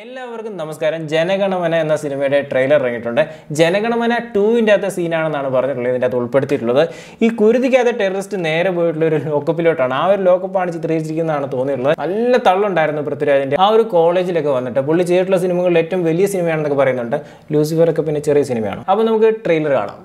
എല്ലാവർക്കും നമസ്കാരം. ജനഗണമന എന്ന സിനിമയുടെ ട്രെയിലർ ഇറങ്ങിയിട്ടുണ്ട്. ജനഗണമന ടൂവിന്റെ അകത്തെ സീനാണെന്നാണ് പറഞ്ഞിട്ടുള്ളത്. ഇതിന്റെ അകത്ത് ഉൾപ്പെടുത്തിയിട്ടുള്ളത്. ഈ കുരുതിക്കകത്ത് ടെററിസ്റ്റ് നേരെ പോയിട്ടുള്ള ഒരു ലോക്കപ്പിലോട്ടാണ്. ആ ഒരു ലോക്കപ്പാണ് ചിത്രീകരിച്ചിരിക്കുന്നതാണ് തോന്നിയിട്ടുള്ളത്. നല്ല തള്ളുണ്ടായിരുന്നു പൃഥ്വിരാജിന്റെ ആ ഒരു കോളേജിലൊക്കെ വന്നിട്ട്. പുള്ളി ചെയ്തിട്ടുള്ള സിനിമകളിൽ ഏറ്റവും വലിയ സിനിമയാണെന്നൊക്കെ പറയുന്നുണ്ട്. ലൂസിഫറൊക്കെ പിന്നെ ചെറിയ സിനിമയാണ്. അപ്പോൾ നമുക്ക് ട്രെയിലർ കാണാം.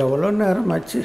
எவ்வளோ நேரம் ஆச்சு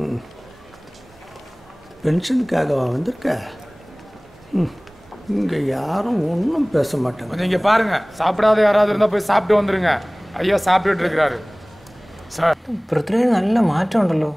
ம். பென்ஷனுக்காகவா வந்திருக்க ம். இங்கே யாரும் ஒன்றும் பேச மாட்டாங்க கொஞ்சம் இங்க பாருங்க சாப்பிடாத யாராவது இருந்தா போய் சாப்பிட்டு வந்துருங்க ஐயா சாப்பிட்டுட்டு இருக்கிறாரு சார் പൃഥ്വിരാജ് നല്ല മാറ്റമുണ്ടല്ലോ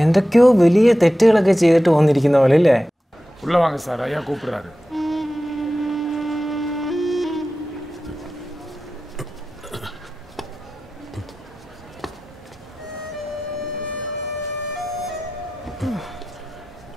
എന്തൊക്കെയോ വലിയ തെറ്റുകളൊക്കെ ചെയ്തിട്ട് വന്നിരിക്കുന്ന പോലെ അല്ലേ உள்ள வாங்க சார் ஐயா கூப்பிடுறாரு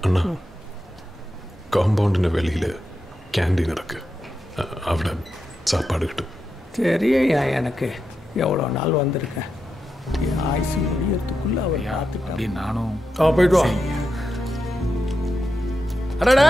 அண்ணா காம்பவுண்டின வெளியில் கேண்டீன் இருக்கு அவட சாப்பாடு கிட்ட தெரியையா எனக்கு? எவ்வளோ நாள் வந்திருக்கேன் ஆயுசு முடியறதுக்குள்ள அவன் யாத்துக்கிட்டே நானும் ஆ போயிட்டு அடடா!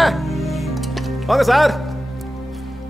வாங்க சார்.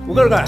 உங்களுக்கா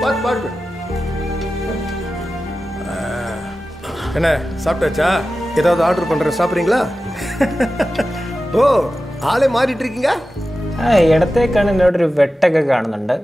பாட்டு பாட்டு என்ன சாப்பிட்டாச்சா ஏதாவது ஆர்டர் பண்ணுறேன் சாப்பிட்றீங்களா ஓ ஆளே மாறிட்டு இருக்கீங்க ആ ഇടത്തേക്കാണ് എന്നോട് ഒരു വെട്ടൊക്കെ കാണുന്നുണ്ട്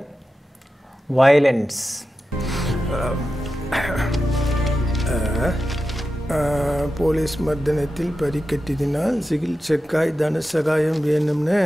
വയലൻസ് പോലീസ് മർദ്ദനത്തിൽ പരിക്കേറ്റതിനാൽ ചികിത്സക്കായി ധനസഹായം വേണമെന്ന്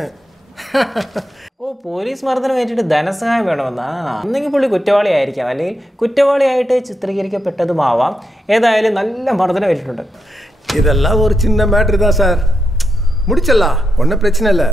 ഓ പോലീസ് മർദ്ദനം ഏറ്റിട്ട് ധനസഹായം വേണമെന്ന്. അന്നെങ്കിൽ പുള്ളി കുറ്റവാളിയായിരിക്കാം. അല്ലെങ്കിൽ കുറ്റവാളിയായിട്ട് ചിത്രീകരിക്കപ്പെട്ടതുമാവാം. ഏതായാലും നല്ല മർദ്ദനം ഏറ്റിട്ടുണ്ട്. ഇതെല്ലാം ഒരു ചിന്ന മാറ്റർ ഇതാ സാർ. മുടിച്ചല്ല? ഒന്നും പ്രശ്നമില്ല.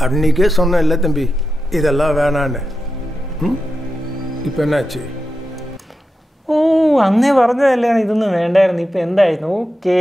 അന്നിക്കേ സൊന്നല്ല തമ്പി. ഇതെല്ലാം വേണാണ് ഇപ്പം എന്നാച്ചു ഓ അന്നേ പറഞ്ഞതല്ലേ ഇതൊന്നും വേണ്ടായിരുന്നു. ഇപ്പം എന്തായിരുന്നു? ഓക്കേ.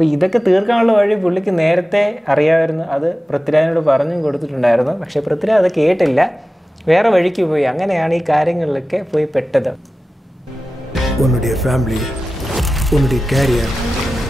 അപ്പം ഇതൊക്കെ തീർക്കാനുള്ള വഴി പുള്ളിക്ക് നേരത്തെ അറിയാമായിരുന്നു അത് പൃഥ്വിരാജിനോട് പറഞ്ഞും കൊടുത്തിട്ടുണ്ടായിരുന്നു പക്ഷേ പൃഥ്വിരാജ് അത് കേട്ടില്ല വേറെ വഴിക്ക് പോയി അങ്ങനെയാണ് ഈ കാര്യങ്ങളിലൊക്കെ പോയി പെട്ടത് உன்னுடைய ஃபேமிலி உன்னுடைய கேரியர்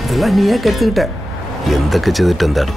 இதெல்லாம் நீயே கற்றுக்கிட்ட എന്തൊക്കെ ചെയ്തിട്ട് എന്താണ്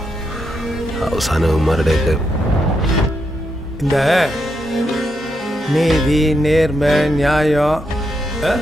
അവസാനം അവന്മാരുടെയൊക്കെ இந்த நீதி நேர்மை நியாயம் அஹ்,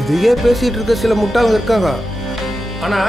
இதையே பேசிட்டு இருக்க சில முட்டாங்க இருக்காங்க ஆனா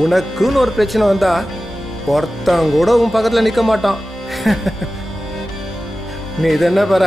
உனக்குன்னு ஒரு பிரச்சனை வந்தா ஒருத்தன் கூட உன் பக்கத்தில் நிற்க மாட்டான் நீ இது என்ன பெற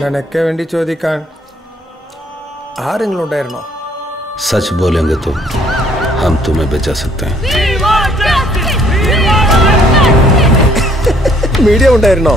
நினைக்க வேண்டி ചോദിക്കാൻ ആരെങ്കിലും ഉണ്ടായിരുന്നോ സച്ച് ബോലെങ്കിൽ തോ ഹം തുമെ ബച്ചാ സക്തേ മീഡിയ ഉണ്ടായിരുന്നോ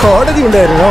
കോടതി ഉണ്ടായിരുന്നോ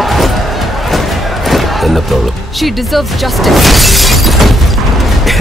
എന്നെ പ്രോബ്ലം ഷീ ഡിസേർവ്സ് ജസ്റ്റിസ്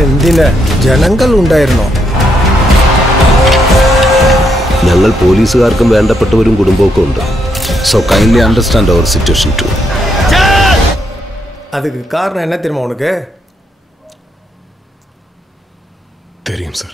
എന്തിന് ജനങ്ങൾ ഉണ്ടായിരുന്നോ ഞങ്ങൾ പോലീസുകാർക്കും വേണ്ടപ്പെട്ടവരും കുടുംബമൊക്കെ ഉണ്ട് so kindly understand our situation to அதுக்கு காரணம் என்ன தெரியுமா உனக்கு തെരിയും സർ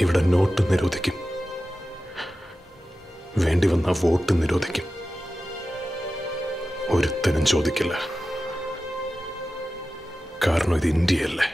ഇവിടെ നോട്ട് നിരോധിക്കും വേണ്ടി വന്ന വോട്ട് നിരോധിക്കും ഒരുത്തനും ചോദിക്കില്ല കാരണം ഇത് ഇന്ത്യയല്ലേ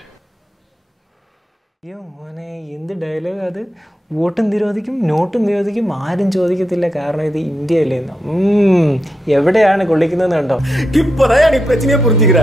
അയ്യോ മോനെ എന്ത് ഡയലോഗ് അത് വോട്ടും നിരോധിക്കും നോട്ടും നിരോധിക്കും ആരും ചോദിക്കത്തില്ല കാരണം ഇത് ഇന്ത്യയല്ലേ എന്ന് ഉം, എവിടെയാണ് കൊള്ളിക്കുന്നതെന്ന് കണ്ടോ இப்பதான் நீ பிரச்சனையே புரிஞ்சுக்கிற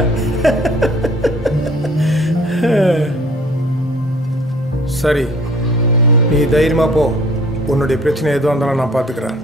சரி நீ தைரியமா போ உன்னுடைய பிரச்சனை எதுவும் இருந்தாலும் நான் பார்த்துக்கிறேன்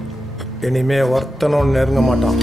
இனிமே ஒருத்தனும் நெருங்க மாட்டான்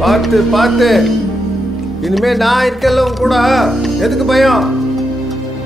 பார்த்து பார்த்து இனிமே நான் இருக்கல உன் கூட எதுக்கு பயம்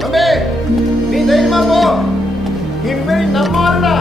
தம்பி நீ தைரியமா போ இனிமே நம்ம ஆளுடா.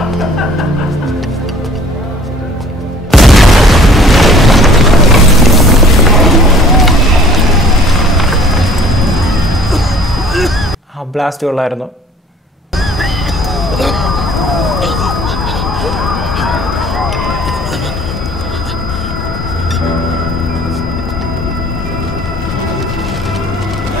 ആ ബ്ലാസ്റ്റ് കൊള്ളായിരുന്നു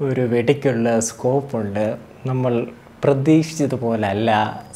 ഒരു വെടിക്കുള്ള സ്കോപ്പുണ്ട്. നമ്മൾ പ്രതീക്ഷിച്ചതുപോലല്ല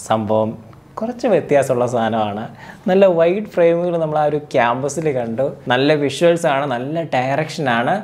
സംഭവം. കുറച്ച് വ്യത്യാസമുള്ള സാധനമാണ്. നല്ല വൈഡ് ഫ്രെയിമുകൾ നമ്മൾ ആ ഒരു ക്യാമ്പസിൽ കണ്ടു. നല്ല വിഷ്വൽസ് ആണ് നല്ല ഡയറക്ഷനാണ്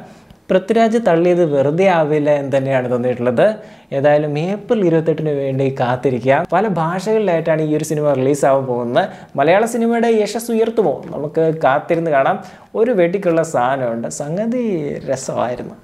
പൃഥ്വിരാജ് തള്ളിയത് വെറുതെ ആവില്ല എന്ന് തന്നെയാണ് തോന്നിയിട്ടുള്ളത്. ഏതായാലും ഏപ്രിൽ ഇരുപത്തെട്ടിന് വേണ്ടി കാത്തിരിക്കുക പല ഭാഷകളിലായിട്ടാണ് ഈ ഒരു സിനിമ റിലീസാവാൻ പോകുന്നത്. മലയാള സിനിമയുടെ യശസ് ഉയർത്തുമോ? നമുക്ക് കാത്തിരുന്ന് കാണാം. ഒരു വെടിക്കുള്ള സാധനമുണ്ട്. സംഗതി രസമായിരുന്നു.